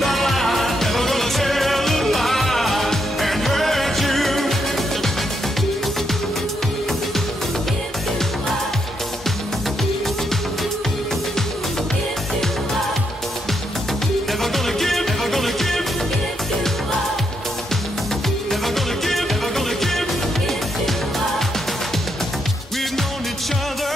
goodbye.